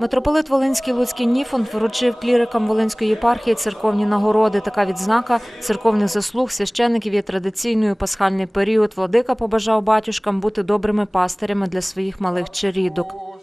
Митрополит Волинський Луцький Ніфон вручив клірикам Волинської єпархії церковні нагороди. Така відзнака церковних заслуг священиків є традиційною пасхальний період. Владика побажав батюшкам бути добрими пастирями для своїх малих черідок.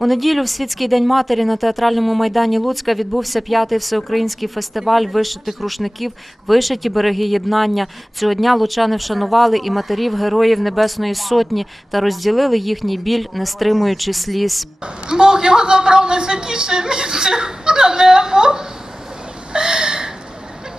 У неділю в світський день матері на театральному майдані Луцька відбувся п'ятий всеукраїнський фестиваль вишитих рушників Вишиті береги єднання. Цього дня лучани вшанували і матерів героїв Небесної Сотні та розділили їхній біль, не стримуючи сліз. Бог його забрав на святіше місце на небо.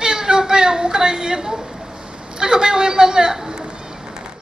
Він любив Україну, любив і мене.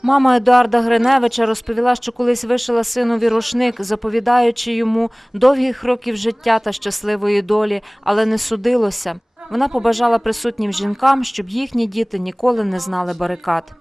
Мама Едуарда Гриневича розповіла, що колись вишила синові рушник, заповідаючи йому довгих років життя та щасливої долі, але не судилося. Вона побажала присутнім жінкам, щоб їхні діти ніколи не знали барикад.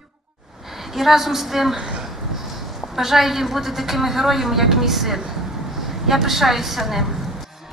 І разом з тим бажаю їм бути такими героями, як мій син. Я пишаюся ним.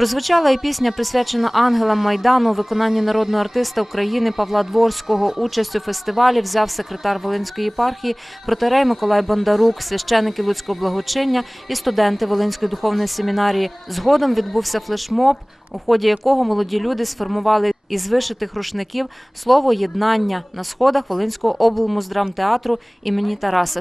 Прозвучала і пісня, присвячена ангелам Майдану у виконанні народного артиста України Павла Дворського. Участь у фестивалі взяв секретар Волинської єпархії протерей Миколай Бондарук, священики Луцького благочиння і студенти Волинської духовної семінарії. Згодом відбувся флешмоб, у ході якого молоді люди сформували із вишитих рушників слово єднання на сходах Волинського облмуздрамтеатру імені Тараса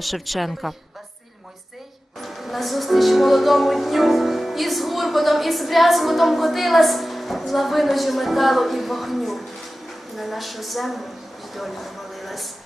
Шевченка. Назустріч молодому дню, і з гуркотом, і з брязкотом котилась лавиною металу і вогню. На нашу землю і долю.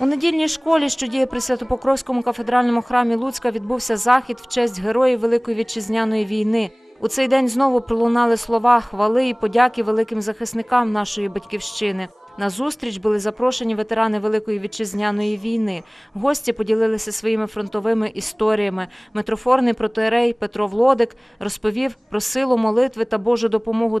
У недільній школі, що діє при Святопокровському кафедральному храмі Луцька, відбувся захід в честь героїв Великої вітчизняної війни. У цей день знову пролунали слова хвали і подяки великим захисникам нашої батьківщини. На зустріч були запрошені ветерани Великої вітчизняної війни. Гості поділилися своїми фронтовими історіями. Митрофорний протоерей Петро Влодик розповів про силу молитви та Божу допомогу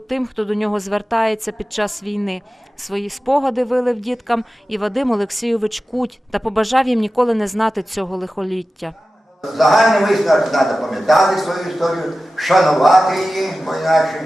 тим, хто до нього звертається під час війни. Свої спогади вилив діткам і Вадим Олексійович Куть та побажав їм ніколи не знати цього лихоліття. Загальний висновок треба пам'ятати свою історію, шанувати її, бо інакше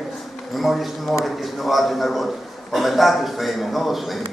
не може існувати народ, пам'ятати своє минуле, своїх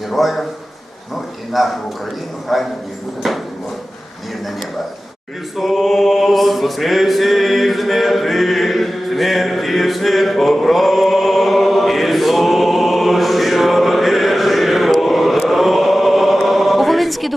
героїв, ну і нашу Україну, хай не буде мирне небо. Христос воскресе из мертвых, смерть побрал,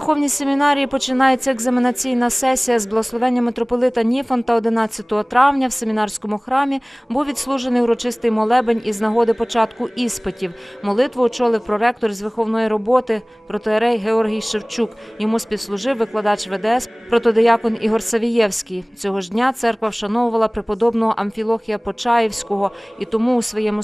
духовній семінарії починається екзаменаційна сесія з благословення митрополита Ніфонта 11 травня в семінарському храмі був відслужений урочистий молебень із нагоди початку іспитів. Молитву очолив проректор з виховної роботи протоерей Георгій Шевчук. Йому співслужив викладач ВДС протодиякон Ігор Савієвський. Цього ж дня церква вшановувала преподобного Амфілохія Почаївського, і тому у своєму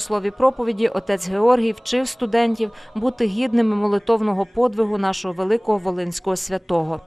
слові проповіді отець Георгій вчив студентів бути гідними молитовного подвигу нашого великого волинського святого.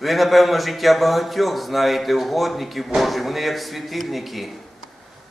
Ви, напевно, життя багатьох знаєте угодників Божих, вони як світильники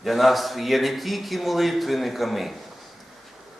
для нас є не тільки молитвенниками,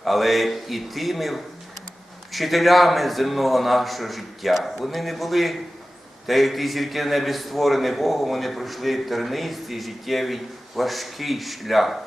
але і тими вчителями земного нашого життя. Вони не були, та як ті зірки на небі створені Богом, вони пройшли тернистий, життєвий, важкий шлях.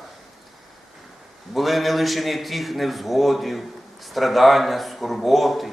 Були не лишені тих невзгодів, страдання, скорботи.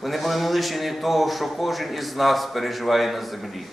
Вони були не того, що кожен із нас переживає на землі.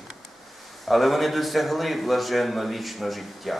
Але вони досягли блаженно вічного життя.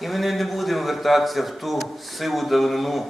І ми не будемо вертатися в ту сиву давнину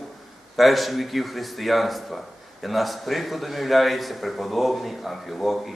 перших віків християнства. Для нас прикладом являється преподобний Амфілокій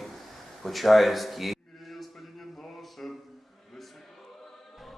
Почаївський.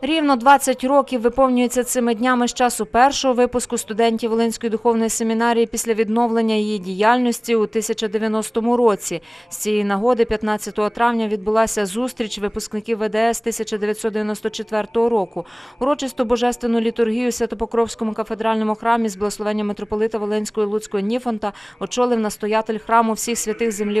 Рівно 20 років виповнюється цими днями з часу першого випуску студентів Волинської духовної семінарії після відновлення її діяльності у 1090 році. З цієї нагоди 15 травня відбулася зустріч випускників ВДС 1994 року. Урочисту божественну літургію Святопокровському кафедральному храмі з благословення митрополита Волинського і Луцького Ніфонта очолив настоятель храму всіх святих землі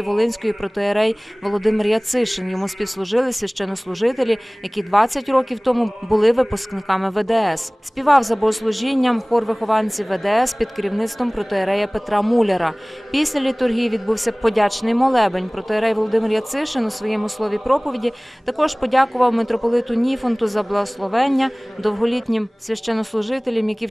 Волинської протоєрей Володимир Яцишин. Йому співслужили священнослужителі, які 20 років тому були випускниками ВДС. Співав за богослужінням хор вихованців ВДС під керівництвом протоєрея Петра Муляра. Після літургії відбувся подячний молебень. Протоєрей Володимир Яцишин у своєму слові проповіді також подякував митрополиту Ніфонту за благословення довголітнім священнослужителям, які в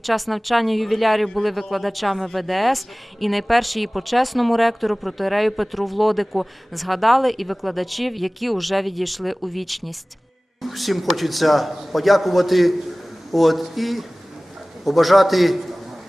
час навчання ювілярів були викладачами ВДС, і найперші і почесному ректору протоєрею Петру Влодику. Згадали і викладачів, які уже відійшли у вічність. Всім хочеться подякувати от, і побажати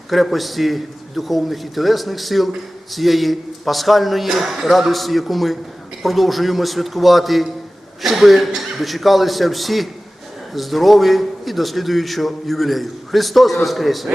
крепості духовних і тілесних сил цієї пасхальної радості, яку ми продовжуємо святкувати, щоб дочекалися всі здорові і до слідуючого ювілею. Христос Воскресе!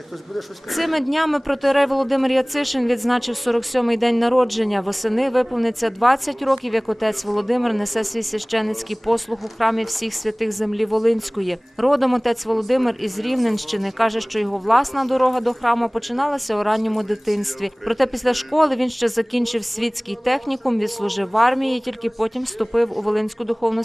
Хтось буде щось? Цими днями протирей Володимир Яцишин відзначив 47-й день народження. Восени виповниться 20 років, як отець Володимир несе свій священицький послуг у храмі всіх святих землі Волинської. Родом отець Володимир із Рівненщини каже, що його власна дорога до храму починалася у ранньому дитинстві. Проте після школи він ще закінчив світський технікум, відслужив в армії і тільки потім вступив у Волинську духовну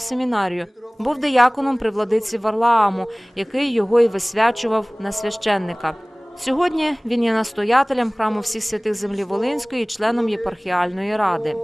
семінарію. Був деяконом при владиці Варлааму, який його і висвячував на священника. Сьогодні він є настоятелем храму всіх святих землі Волинської і членом єпархіальної ради.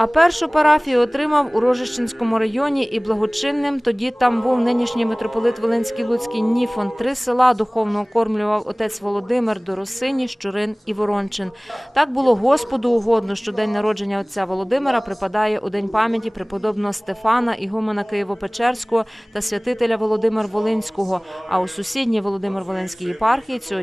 А першу парафію отримав у Рожищенському районі і благочинним. Тоді там був нинішній митрополит Волинський Луцький Ніфон. Три села духовно окормлював отець Володимир до Росині, Щурин і Ворончин. Так було Господу угодно, що день народження отця Володимира припадає у день пам'яті преподобного Стефана, ігумена Києво-Печерського та святителя Володимир Волинського. А у сусідній Володимир Волинській єпархії цього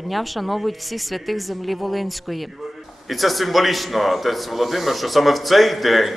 дня вшановують всіх святих землі Волинської. І це символічно, отець Володимир, що саме в цей день,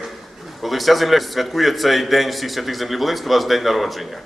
коли вся земля святкує цей день всіх святих землі Волинського, у вас день народження.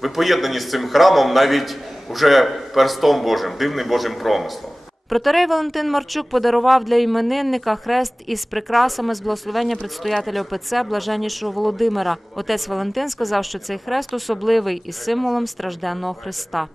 Ви поєднані з цим храмом навіть уже перстом Божим, дивним Божим промислом. Протерей Валентин Марчук подарував для іменинника хрест із прикрасами з благословення предстоятеля ОПЦ Блаженнішого Володимира. Отець Валентин сказав, що цей хрест особливий і символом стражденного Христа.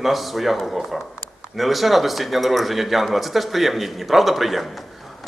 У нас своя Голгофа. Не лише радості дня народження Дня це теж приємні дні, правда приємні?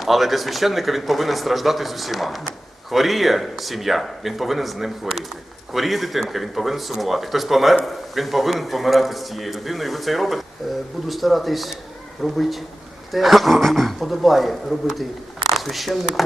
Але для священника він повинен страждати з усіма. Хворіє сім'я, він повинен з ним хворіти. Хворіє дитинка, він повинен сумувати. Хтось помер, він повинен помирати з цією людиною. І ви це і робите. Е, Буду старатись робити те, що подобає робити священнику,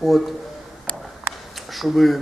от, щоб в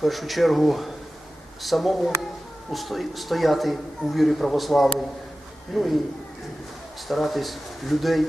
першу чергу самому стояти у вірі православній, ну і старатись людей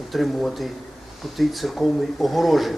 утримувати пути церковної огорожі.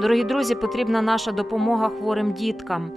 Дорогі друзі, потрібна наша допомога хворим діткам.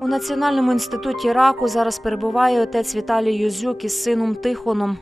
У Національному інституті раку зараз перебуває отець Віталій Юзюк із сином Тихоном.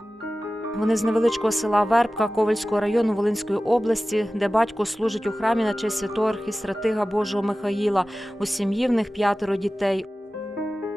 Вони з невеличкого села Вербка Ковальського району Волинської області, де батько служить у храмі на честь святого архістратига Божого Михаїла. У сім'ї в них п'ятеро дітей.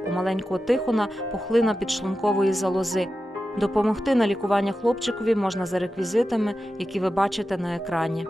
У маленького Тихона пухлина підшлункової залози. Допомогти на лікування хлопчикові можна за реквізитами, які ви бачите на екрані.